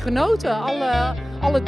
genoten. Alle, alle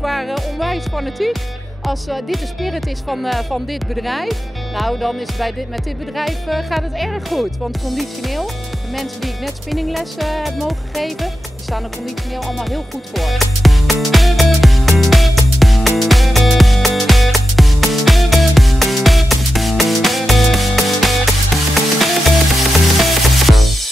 waren onwijs fanatiek. Als uh, dit de spirit is van, uh, van dit bedrijf, nou dan is bij dit, met dit bedrijf uh, gaat het erg goed. Want conditioneel, de mensen die ik net spinninglessen heb mogen geven, die staan er conditioneel allemaal heel goed voor.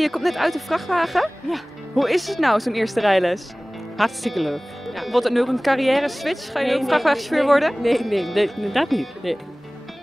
Je komt net uit de vrachtwagen. Ja. Hoe is het nou, zo'n eerste rijles? Hartstikke leuk. Ja, wordt het nu ook een carrière switch? Ga je nee, ook vrachtwagenchauffeur nee, worden? Nee, nee, nee, nee, dat niet. Nee.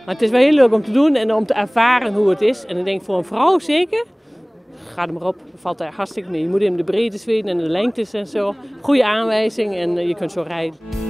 Maar het is wel heel leuk om te doen en om te ervaren hoe het is. En ik denk voor een vrouw zeker, ga er maar op, valt er hartstikke mee. Je moet in de breedtes weten en de lengtes en zo. Goede aanwijzing en uh, je kunt zo rijden.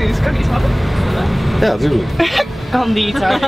Fantastisch. Kan ik iets maken? Ja, natuurlijk. kan niet hoor.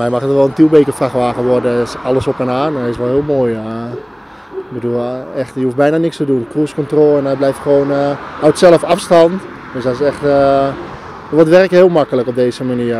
Mij mag het wel een Tielbeker vrachtwagen worden, is alles op en aan. Hij is wel heel mooi. Ik bedoel, echt, je hoeft bijna niks te doen. Cruise control en hij blijft gewoon, uh, houdt zelf afstand. Dus dat is echt, uh, wordt werken heel makkelijk op deze manier.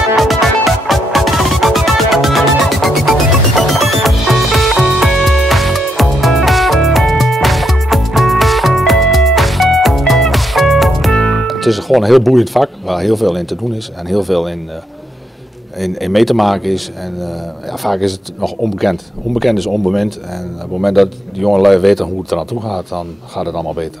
Het is gewoon een heel boeiend vak waar heel veel in te doen is en heel veel in, uh, in, in mee te maken is. En uh, ja, vaak is het nog onbekend. Onbekend is onbemind en op het moment dat de jongelui weten hoe het er naartoe gaat, dan gaat het allemaal beter.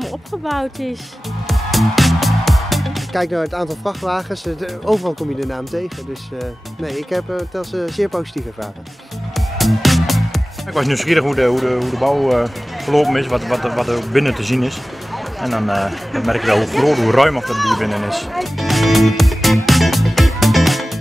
Opgebouwd is. Kijk naar het aantal vrachtwagens, overal kom je de naam tegen. Dus uh, nee, ik heb het als uh, zeer positief ervaren. Ik was nieuwsgierig hoe de, hoe de, hoe de bouw uh, verlopen is, wat, wat, wat er binnen te zien is. En dan, dan merk je wel hoe groot, hoe ruim of dat hier binnen is.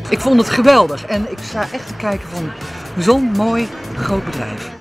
Ik vond het geweldig en ik sta echt te kijken van zo'n mooi groot bedrijf.